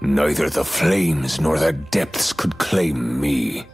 Neither the flames nor the depths could claim me.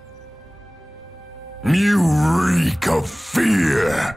You reek of fear!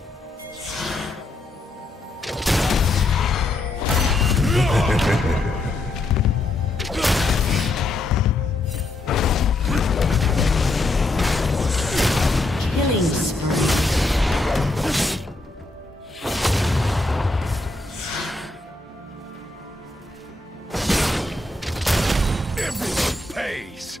face!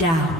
Down.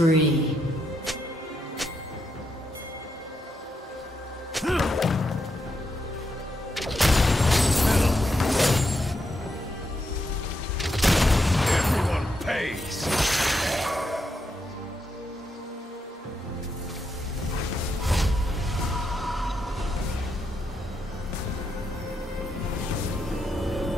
Spree.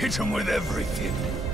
hit him with everything.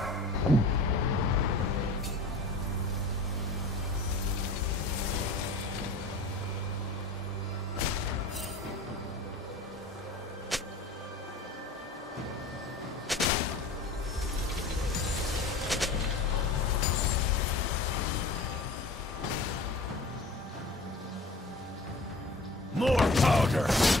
Slaughter.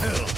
Hell.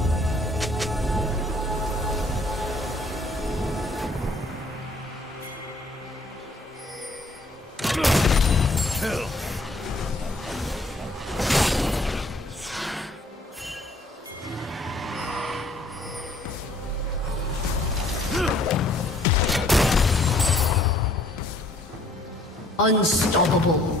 Unstoppable.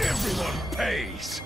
Everyone pays.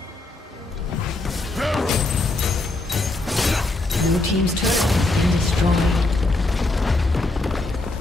Blue Team's turret has been destroyed.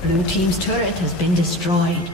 Blue Team's turret has been destroyed.